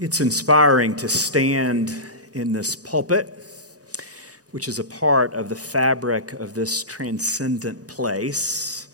It's inspiring to stand in this pulpit, which is a part of the fabric of this transcendent place,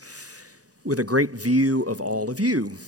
with a great view of all of you.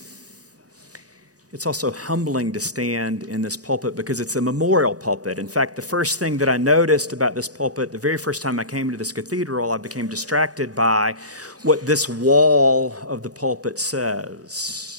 It's also humbling to stand in this pulpit because it's a memorial pulpit. In fact, the first thing that I noticed about this pulpit, the very first time I came to this cathedral, I became distracted by what this wall of the pulpit says.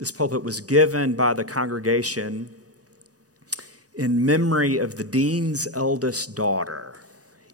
This pulpit was given by the congregation in memory of the dean's eldest daughter,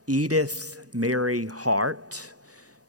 Edith Mary Hart,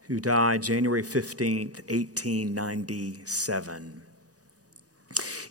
who died January 15th, 1897.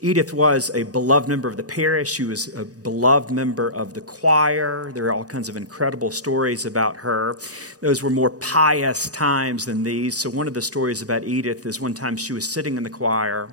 Edith was a beloved member of the parish. She was a beloved member of the choir. There are all kinds of incredible stories about her. Those were more pious times than these. So, one of the stories about Edith is one time she was sitting in the choir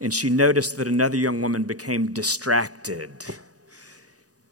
and she noticed that another young woman became distracted.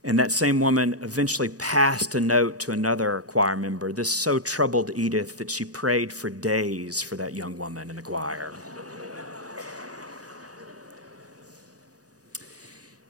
And that same woman eventually passed a note to another choir member. This so troubled Edith that she prayed for days for that young woman in the choir.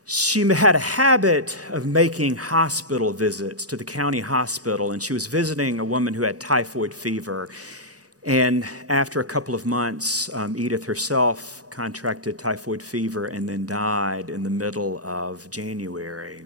she had a habit of making hospital visits to the county hospital, and she was visiting a woman who had typhoid fever. And after a couple of months, um, Edith herself contracted typhoid fever and then died in the middle of January.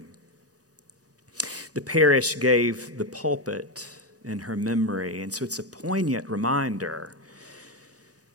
The parish gave the pulpit in her memory, and so it's a poignant reminder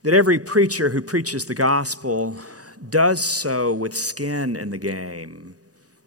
that every preacher who preaches the gospel does so with skin in the game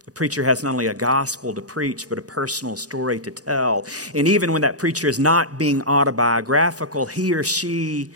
the preacher has not only a gospel to preach, but a personal story to tell. And even when that preacher is not being autobiographical, he or she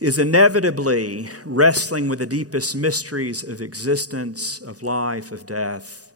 is inevitably wrestling with the deepest mysteries of existence, of life, of death,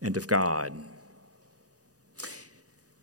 and of God.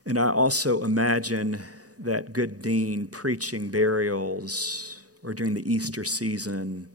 And I also imagine that good dean preaching burials or during the Easter season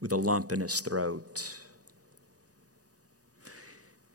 with a lump in his throat.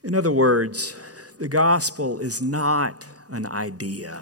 In other words, the gospel is not an idea,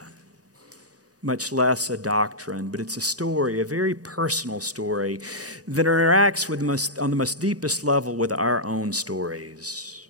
much less a doctrine, but it's a story, a very personal story that interacts with the most, on the most deepest level with our own stories.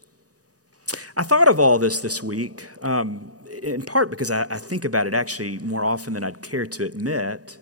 I thought of all this this week, um, in part because I, I think about it actually more often than I'd care to admit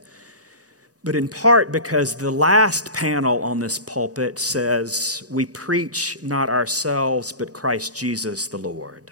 but in part because the last panel on this pulpit says, We preach not ourselves, but Christ Jesus the Lord.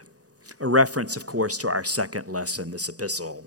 A reference, of course, to our second lesson, this epistle.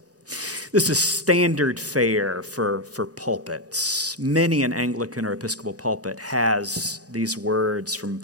This is standard fare for, for pulpits. Many an Anglican or Episcopal pulpit has these words from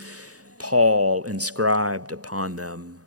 Paul inscribed upon them.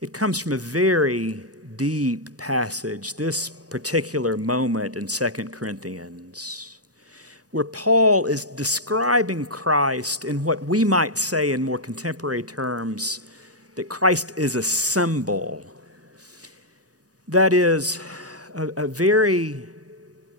It comes from a very deep passage, this particular moment in Second Corinthians, where Paul is describing Christ in what we might say in more contemporary terms that Christ is a symbol. That is a, a very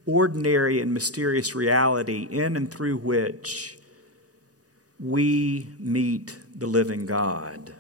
ordinary and mysterious reality in and through which we meet the living God.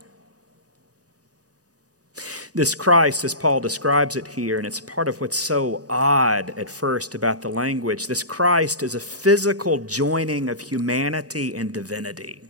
This Christ, as Paul describes it here, and it's part of what's so odd at first about the language, this Christ is a physical joining of humanity and divinity.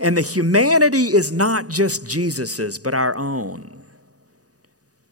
And the humanity is not just Jesus's, but our own.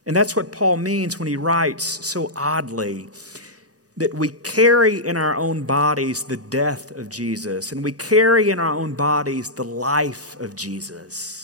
And that's what Paul means when he writes so oddly that we carry in our own bodies the death of Jesus, and we carry in our own bodies the life of Jesus.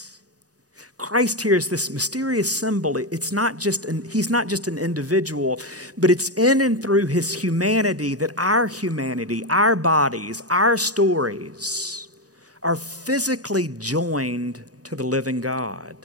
Christ here is this mysterious symbol. It's not just an, he's not just an individual, but it's in and through his humanity that our humanity, our bodies, our stories are physically joined to the living God.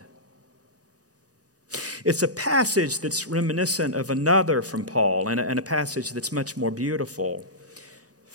It's a passage that's reminiscent of another from Paul and a, and a passage that's much more beautiful.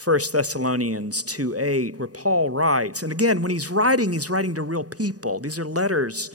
1 Thessalonians 2 8, where Paul writes, and again, when he's writing, he's writing to real people. These are letters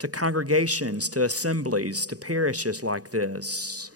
to congregations, to assemblies, to parishes like this.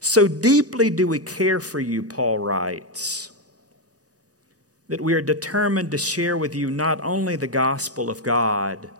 So deeply do we care for you, Paul writes, that we are determined to share with you not only the gospel of God,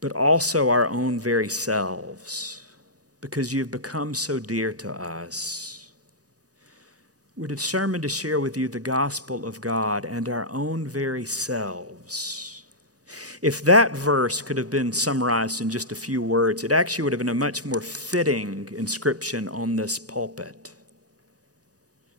but also our own very selves, because you've become so dear to us. we're determined to share with you the gospel of God and our own very selves. If that verse could have been summarized in just a few words, it actually would have been a much more fitting inscription on this pulpit.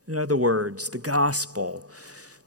In other words, the gospel,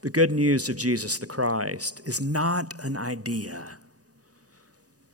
the good news of Jesus the Christ, is not an idea.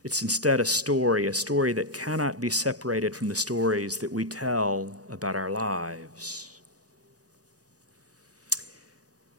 It's instead a story, a story that cannot be separated from the stories that we tell about our lives.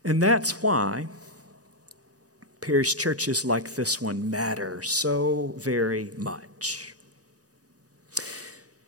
And that's why parish churches like this one matter so very much.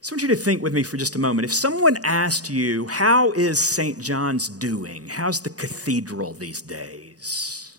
So I want you to think with me for just a moment. If someone asked you, How is St. John's doing? How's the cathedral these days?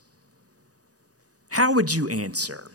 How would you answer?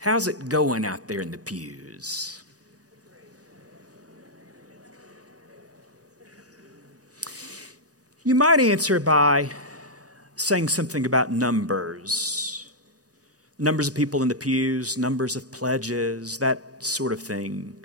How's it going out there in the pews? You might answer by saying something about numbers numbers of people in the pews, numbers of pledges, that sort of thing.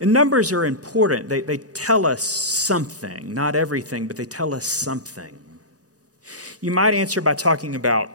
And numbers are important. They, they tell us something, not everything, but they tell us something. You might answer by talking about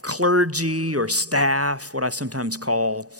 clergy or staff, what I sometimes call,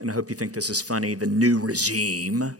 and I hope you think this is funny, the new regime.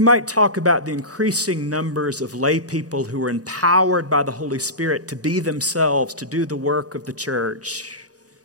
You might talk about the increasing numbers of lay people who are empowered by the Holy Spirit to be themselves, to do the work of the church,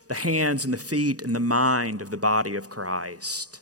the hands and the feet and the mind of the body of Christ.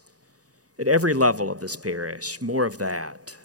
At every level of this parish, more of that.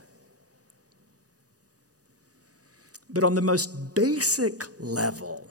But on the most basic level,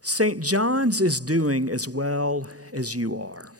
St. John's is doing as well as you are.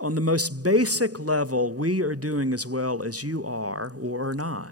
On the most basic level, we are doing as well as you are or are not.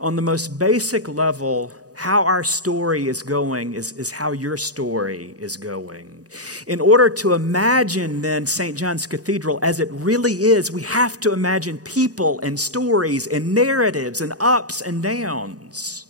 On the most basic level, how our story is going is, is how your story is going. In order to imagine then St. John's Cathedral as it really is, we have to imagine people and stories and narratives and ups and downs.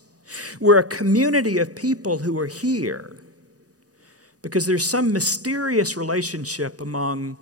We're a community of people who are here because there's some mysterious relationship among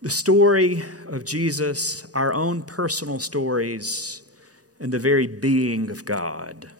the story of Jesus, our own personal stories, and the very being of God.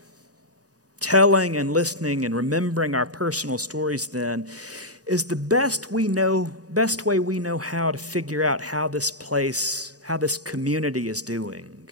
Telling and listening and remembering our personal stories then is the best we know, best way we know how to figure out how this place, how this community is doing,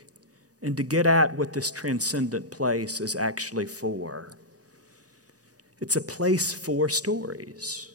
and to get at what this transcendent place is actually for. It's a place for stories.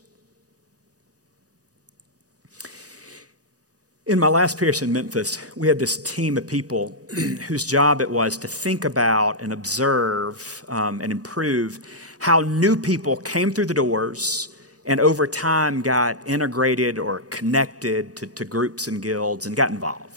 In my last parish in Memphis, we had this team of people whose job it was to think about and observe um, and improve how new people came through the doors and over time got integrated or connected to, to groups and guilds and got involved.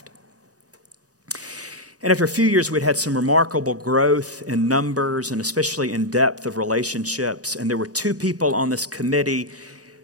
And after a few years, we'd had some remarkable growth in numbers and especially in depth of relationships. And there were two people on this committee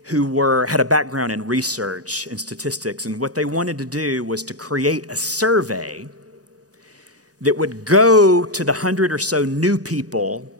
who were had a background in research and statistics and what they wanted to do was to create a survey that would go to the hundred or so new people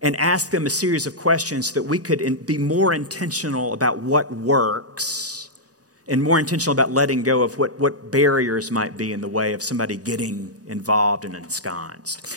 and ask them a series of questions so that we could be more intentional about what works and more intentional about letting go of what, what barriers might be in the way of somebody getting involved and ensconced.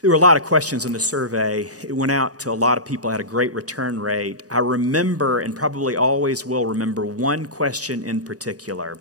There were a lot of questions in the survey. It went out to a lot of people, had a great return rate. I remember, and probably always will remember, one question in particular.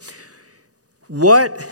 What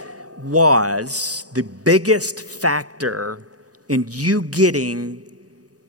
was the biggest factor in you getting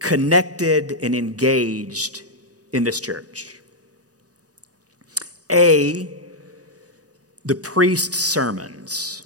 connected and engaged in this church? A, the priest's sermons.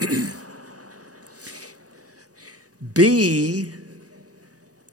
B,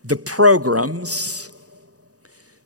the programs.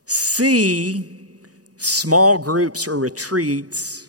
C, small groups or retreats.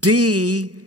D,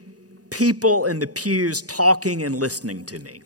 people in the pews talking and listening to me.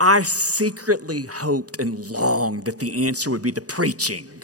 I secretly hoped and longed that the answer would be the preaching.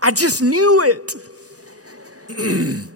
I just knew it.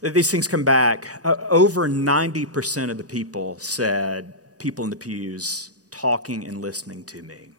that these things come back. Uh, over 90% of the people said people in the pews talking and listening to me.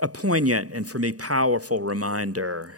A poignant and for me powerful reminder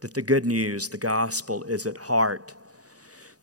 that the good news, the gospel, is at heart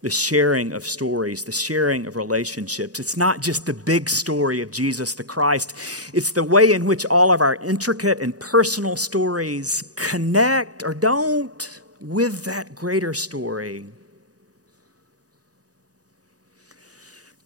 the sharing of stories, the sharing of relationships. It's not just the big story of Jesus the Christ, it's the way in which all of our intricate and personal stories connect or don't with that greater story.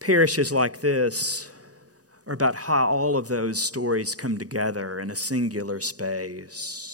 Parishes like this are about how all of those stories come together in a singular space.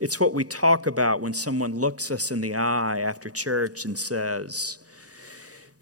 It's what we talk about when someone looks us in the eye after church and says,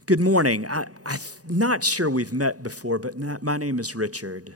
Good morning. I, am not sure we've met before, but not, my name is Richard.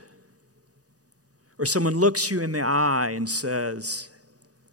Or someone looks you in the eye and says,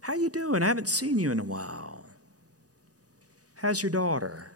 How you doing? I haven't seen you in a while. How's your daughter?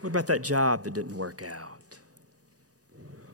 What about that job that didn't work out?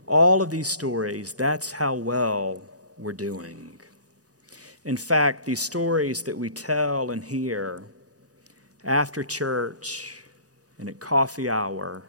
All of these stories, that's how well we're doing. In fact, these stories that we tell and hear after church and at coffee hour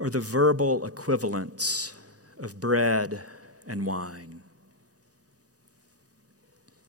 are the verbal equivalents of bread and wine.